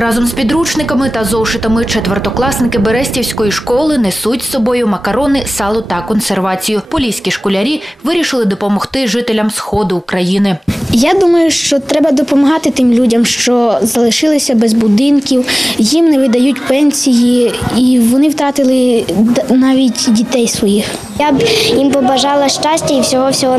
Разом з підручниками та зошитами четвертокласники Берестівської школи несуть з собою макарони, сало та консервацію. Поліські школярі вирішили допомогти жителям сходу України. Я думаю, що треба допомагати тим людям, що залишилися без будинків, їм не видають пенсії, і вони втратили навіть дітей своїх. Я б їм побажала щастя і всього всього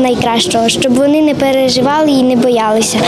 найкращого, щоб вони не переживали і не боялися,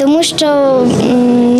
тому що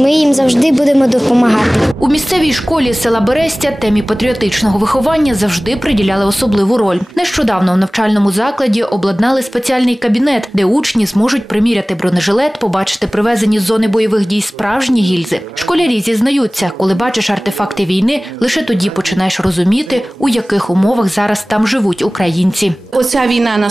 ми їм завжди будемо допомагати. У місцевій школі села Берестя темі патріотичного виховання завжди приділяли особливу роль. Нещодавно у навчальному закладі обладнали спеціальний кабінет, де учні зможуть приміряти бронежилет, побачити привезені з зони бойових дій справжні гільзи. Школярі зізнаються, коли бачиш артефакти війни, лише тоді починаєш розуміти, у яких умовах зараз там живуть українці. Оця війна на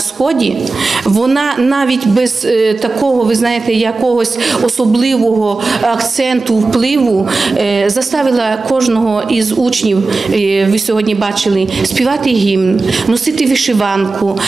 сході, вона навіть без е, такого, ви знаєте, якогось особливого акценту впливу е, заставила кожного із учнів, е, ви сьогодні бачили, співати гімн, носити вишиванку,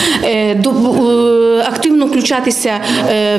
активно включатися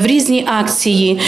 в різні акції,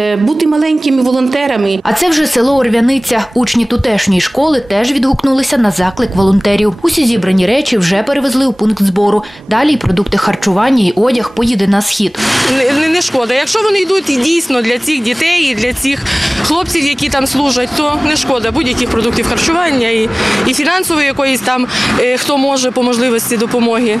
бути маленькими волонтерами. А це вже село Орвяниця. Учні тутешньої школи теж відгукнулися на заклик волонтерів. Усі зібрані речі вже перевезли у пункт збору. Далі продукти харчування і одяг поїде на схід. не, не, не шкода. Якщо вони йдуть дійсно для цих дітей і для цих хлопців, які там служать, то не шкода будь-яких продуктів харчування і, і фінансової якоїсь там, е, хто може по можливості допомоги,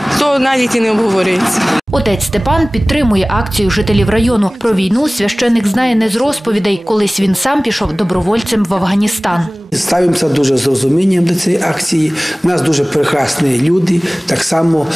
то навіть і не обговорюється. Отець Степан підтримує акцію жителів району. Про війну священик знає не з розповідей. Колись він сам пішов добровольцем в Афганістан. Ставимося дуже з розумінням до цієї акції. У нас дуже прекрасні люди. Так само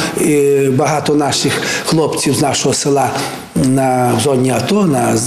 багато наших хлопців з нашого села на зоні АТО, на,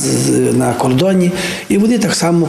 на кордоні. І вони так само.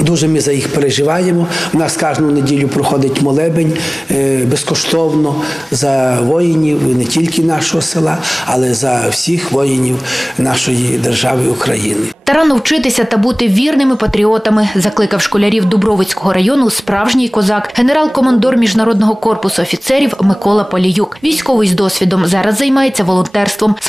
Дуже ми за їх переживаємо. У нас кожну неділю проходить молебень е, безкоштовно за воїнів не тільки нашого села, але за всіх воїнів нашої держави України. Та рано вчитися та бути вірними патріотами, закликав школярів Дубровицького району справжній козак, генерал-командор міжнародного корпусу офіцерів Микола Поліюк. Військовий з досвідом зараз займається волонтерством. З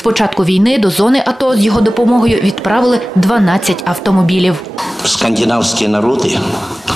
початку війни до зони АТО з його допомогою відправили 12 автомобілів. Скандинавські народи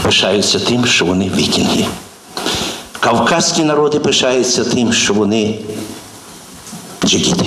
пишаються тим, що вони вікінги. Кавказькі народи пишаються тим, що вони джигіти.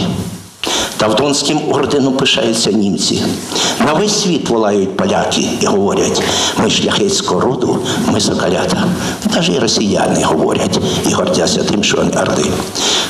Тавтонським орденом пишаються німці. На весь світ волають поляки і говорять, ми шляхетського роду, ми закалята. Навіть і росіяни говорять і гордяться тим, що вони орди.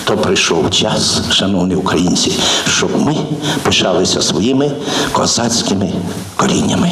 То прийшов час, шановні українці, щоб ми пишалися своїми козацькими коріннями.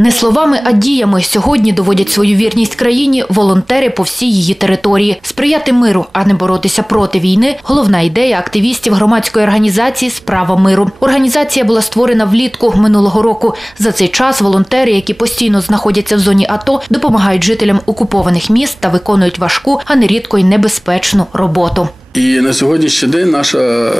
Не словами, а діями сьогодні доводять свою вірність країні волонтери по всій її території. Сприяти миру, а не боротися проти війни головна ідея активістів громадської організації Справа миру. Організація була створена влітку минулого року. За цей час волонтери, які постійно знаходяться в зоні АТО, допомагають жителям окупованих міст та виконують важку, а нерідко й небезпечну роботу. І на сьогоднішній день наша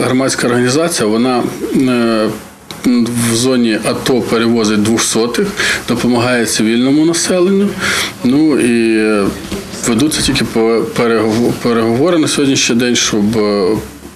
громадська організація вона е, в зоні АТО перевозить двохсотих, допомагає цивільному населенню. Ну і е, ведуться тільки переговори на сьогоднішній день, щоб е,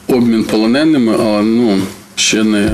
обмін полоненими, але ну ще не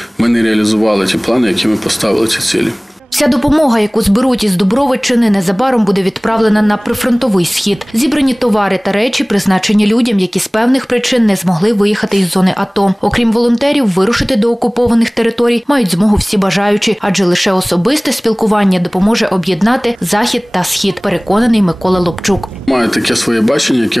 ми не реалізували ті плани, які ми поставили ці цілі. Вся допомога, яку зберуть із Дубровичини, незабаром буде відправлена на прифронтовий схід. Зібрані товари та речі призначені людям, які з певних причин не змогли виїхати із зони АТО. Окрім волонтерів, вирушити до окупованих територій мають змогу всі бажаючі, адже лише особисте спілкування допоможе об'єднати захід та схід. Переконаний Микола Лобчук. Має таке своє бачення, яке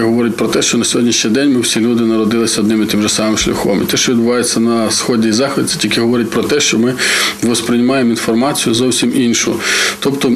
говорить про те, що на сьогоднішній день ми всі люди народилися одним і тим же самим шляхом. І те, що відбувається на сході і заході, це тільки говорить про те, що ми восприймаємо інформацію зовсім іншу. Тобто.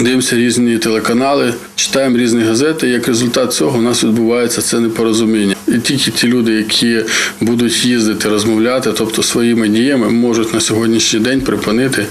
Дивимося різні телеканали, читаємо різні газети. і Як результат цього у нас відбувається це непорозуміння. І тільки ті люди, які будуть їздити, розмовляти, тобто своїми діями, можуть на сьогоднішній день припинити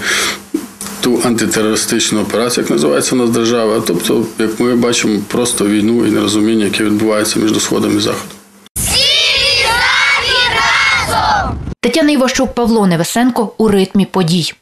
ту антитерористичну операцію, як називається у нас держава. Тобто, як ми бачимо, просто війну і нерозуміння, яке відбувається між сходом і заходом. Тетяна Іващук, Павло Невесенко у ритмі подій.